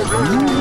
Ooh.